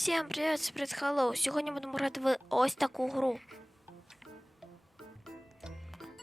Всім привіт, це Привіт. Сьогодні будемо грати в ось таку гру.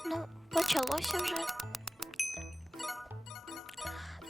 Ну, почалося вже.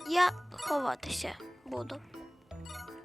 Я ховатися буду.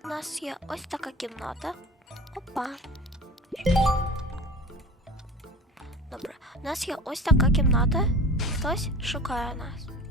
У нас є ось така кімната. Опа. Добре. У нас є ось така кімната. Хтось шукає нас.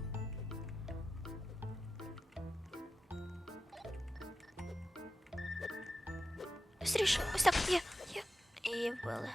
Быстріше, ось так є, є. І вбили.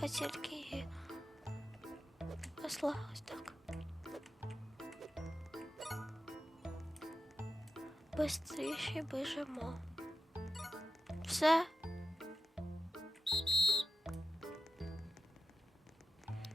А тільки її посла ось так. Бистріше біжимо. Все.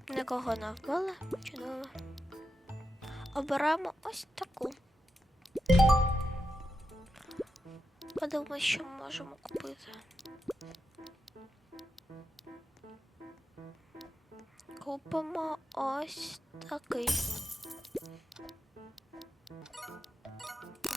Нікого не вбили. Чудово. Оберемо Подумай, що ми можемо купити. Купимо ось такий.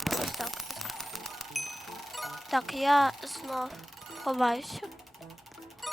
Ось так. Так, я знов ховаюся.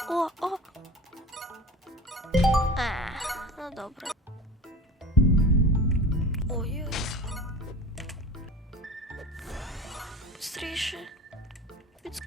О, о! А, ну добре.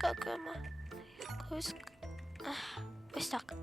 Підскакуємо. Якось. Ах, Ось так.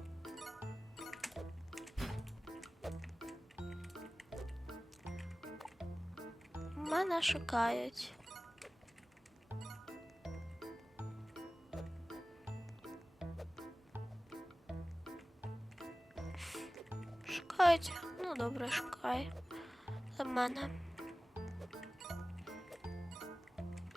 Мене шукають. Шукають. Ну добре, шукай. За мене.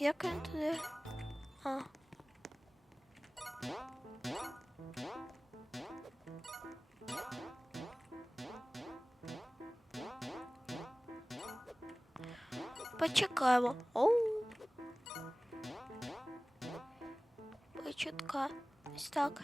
Як він туди? А. Почекаємо. Оу. Почутка. Ось так.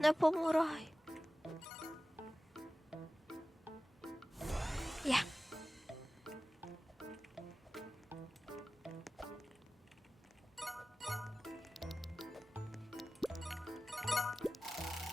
Не помирай.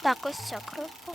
Так, ось ця крипка.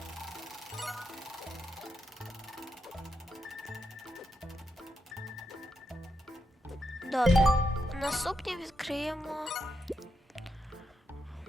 Добре. Наступні відкриємо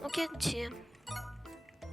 у кінці.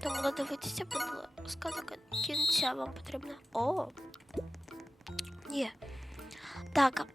Тому додивитися, будь ласка, до кінця вам потрібно. О! Є. Так.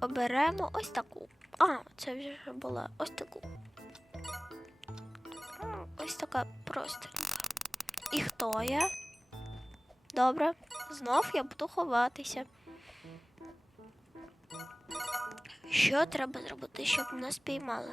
Оберемо ось таку. А, це вже була ось таку. Ось така простенька. І хто я? Добре. Знов я буду ховатися. Що треба зробити, щоб нас піймали?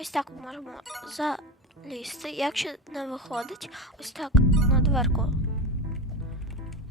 Ось так можемо залізти. Якщо не виходить, ось так на дверку.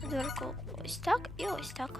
На дверку ось так і ось так.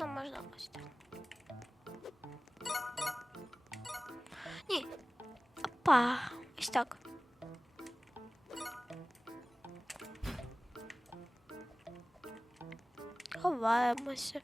Ну, можна ось так. Ні. Опа. Ось так. Ховаємося.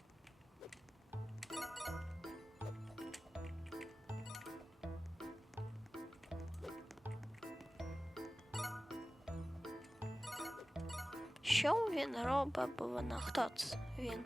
Що він робить, бо вона? Хто це він?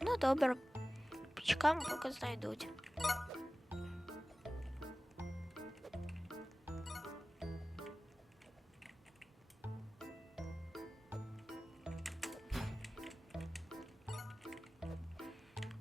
Ну добре. Почекаємо, поки знайдуть.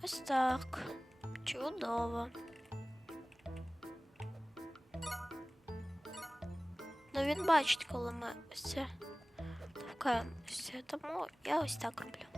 Ось так. Чудово. Ну він бачить, коли ми ось це тому я ось так роблю.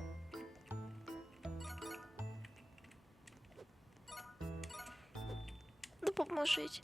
Допоможіть.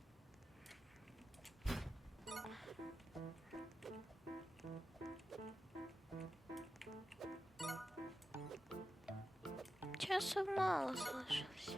Часу мало залишилось.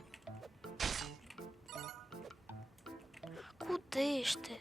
Куди ж ти?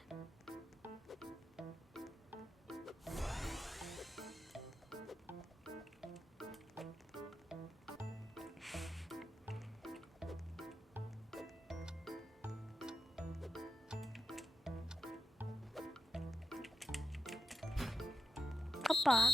Опа.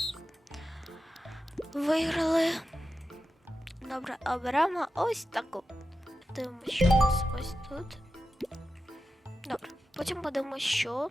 Виграли. Добре, оберемо ось таку. Дивимося, що у нас ось тут. Добре. Потім подивимося, що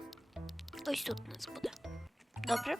ось тут у нас буде. Добре.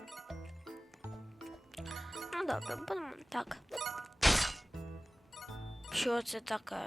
Ну добре, будемо так. Що це таке?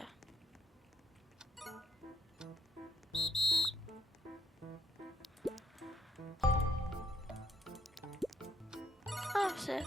Все,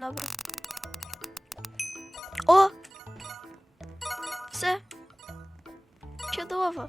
добре. О! Все. Чудово.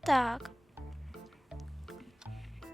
Так.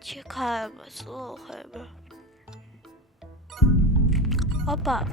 Чекаємо, слухаємо. Опа.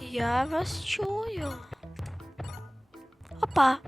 Я вас чую. Опа.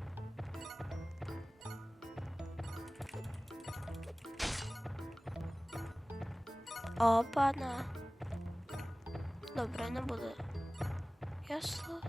Опа-на. Добре, не буду. Я слухаю.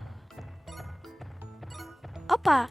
Опа.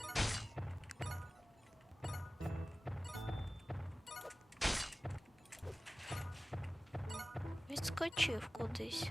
Відскочив кудись.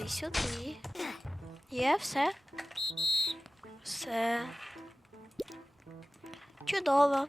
Іди сюди. Є все. Все. Чудово.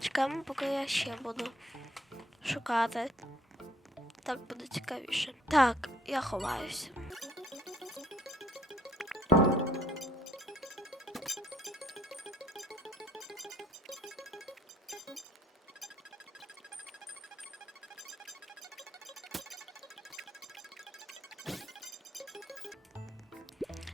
Чекаємо, поки я ще буду шукати. Так буде цікавіше. Так, я ховаюся.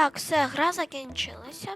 Так, все, гра закінчилася.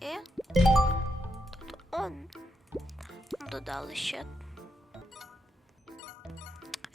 І тут он додали ще.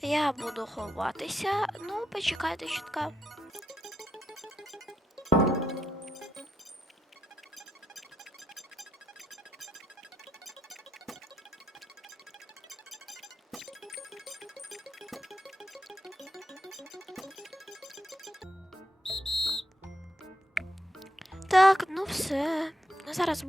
Я буду ховатися. Ну, почекайте чутка.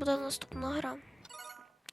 Буде наступна гра.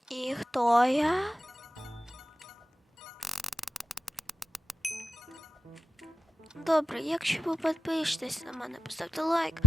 І хто я? Добре, якщо ви підпишетесь на мене, поставте лайк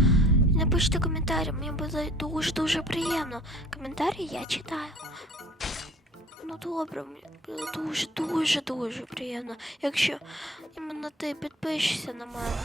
і напишіть коментарі, мені буде дуже-дуже приємно. Коментарі я читаю. Ну добре, мені буде дуже-дуже-дуже приємно, якщо іменно ти підпишешся на мене.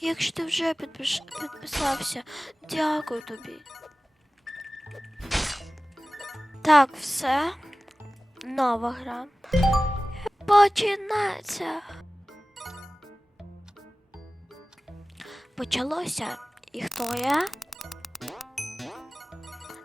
Якщо ти вже підпиш... підписався, дякую тобі. Так, все. Нова гра. Починається. Почалося. І хто я?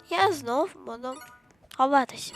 Я знов буду ховатися.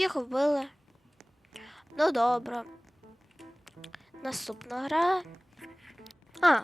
Всіх вбили. Ну добре. Наступна гра. А,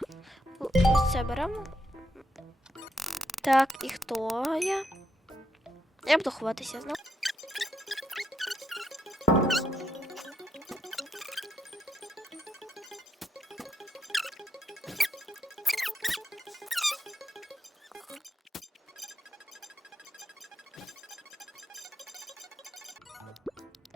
це беремо. Так, і хто я? Я буду ховатися знов.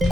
Так,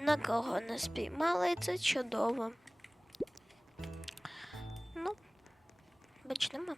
на кого не спіймали, це чудово. Ну, почнемо.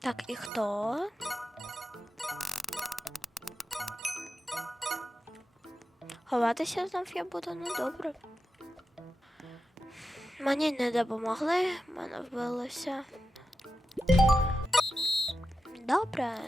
Так, і хто? Ховатися знов я буду, ну добре. Мені не допомогли, мене вбилося. Добре.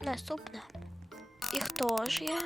Наступне. І хто ж я?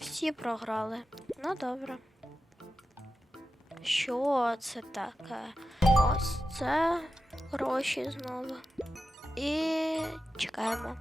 Всі програли. Ну добре. Що це таке? Ось це гроші знову. І чекаємо.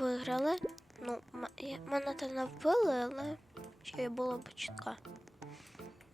Виграли. Ну, мене то не вбили, але ще й було б чітка.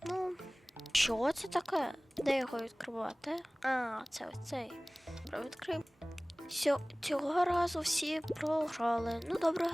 Ну, що це таке? Де його відкривати? А, це ось цей. Відкрив. Цього разу всі програли. Ну добре.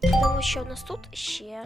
Тому що в нас тут ще.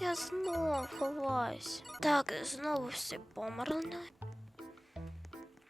Я знов ховаюсь. Так, знову всі померли.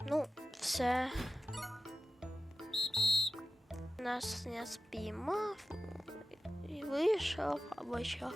Ну, все. Нас не спіймав і вийшов або що.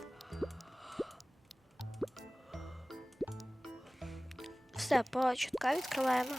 Все, по чутка відкриваємо.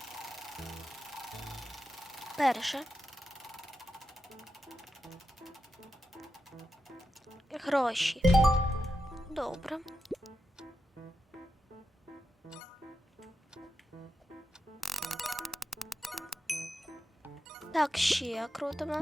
Перше. Гроші. Добре. Так, ще крутимо.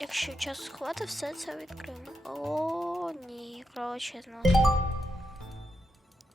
Якщо час хватить, все це відкриємо. О, ні, коротше, ну.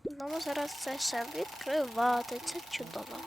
Ну, зараз це все відкривати. Це чудово.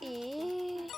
І.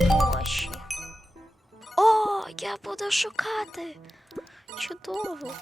Гроші. О, я буду шукати. Чудово.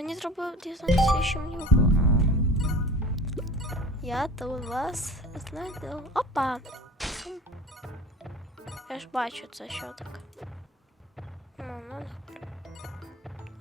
Мені треба дізнатися, що мені випало. Я то вас знайду. Опа! Я ж бачу це що таке. Ну, ну добре.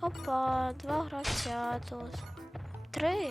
Опа, два гравця тут. Три.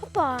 Опа.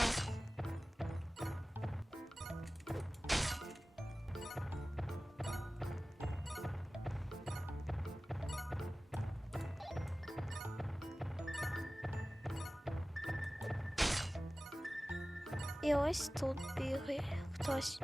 І ось тут бігає хтось.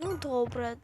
Ну, добре.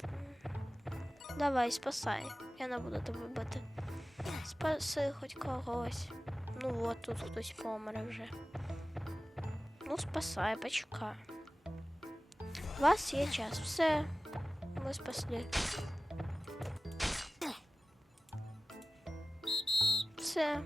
Давай, спасай. Я не буду тебе бити. Спаси хоч когось. Ну от тут хтось помре вже. Ну, спасай, почекай. У вас є час. Все. Ми спасли. Все.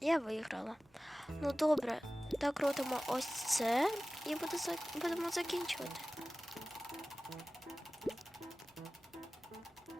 Я виграла. Ну добре, Так крутимо ось це і будемо закінчувати.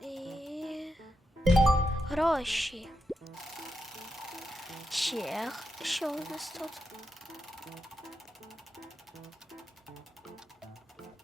І гроші. Ще що у нас тут?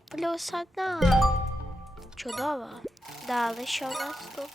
Плюс одна. Чудово. Далі що у нас тут?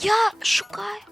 Я шукаю.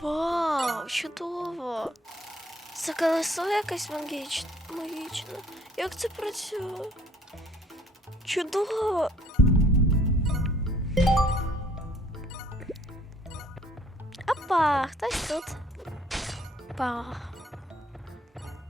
Вау, чудово. Це колесо якесь магічне. магічне. Як це працює? Чудово. Опа, хтось тут. Па.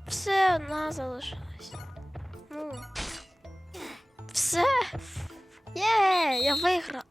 Все одна залишилась. Ну. Все. Є, я виграв.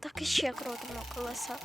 Так іще крутимо колеса.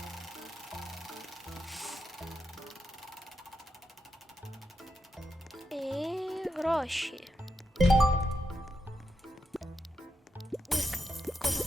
Гроші.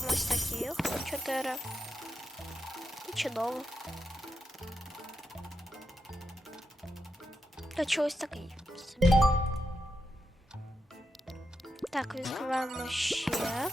всіх чотири. І Чудово. Та чогось такий. Так, відкриваємо ще.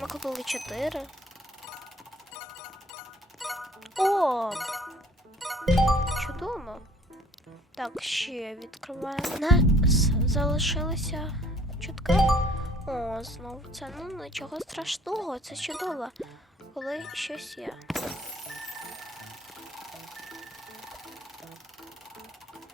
Ми купили чотири. О! Так, ще відкриваємо. У нас чутка. О, знову це. Ну, нічого страшного, це чудово. Коли щось є.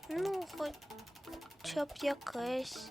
Ну, хоча б якесь.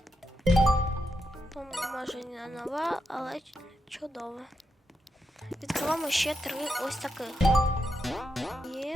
Ну, може не нова, але чудово. Відкриваємо ще три ось таких. Є.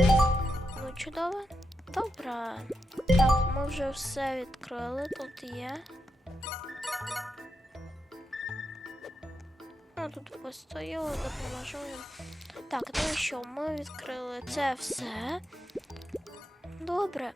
Ну, чудово. Добре. Так, ми вже все відкрили. Тут є. Ну, тут постояло, допоможу їм. Так, ну що, ми відкрили це все. Добре.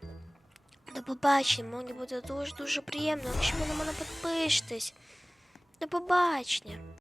До побачення, мені буде дуже-дуже приємно, якщо ви на мене підпишетесь. До побачення.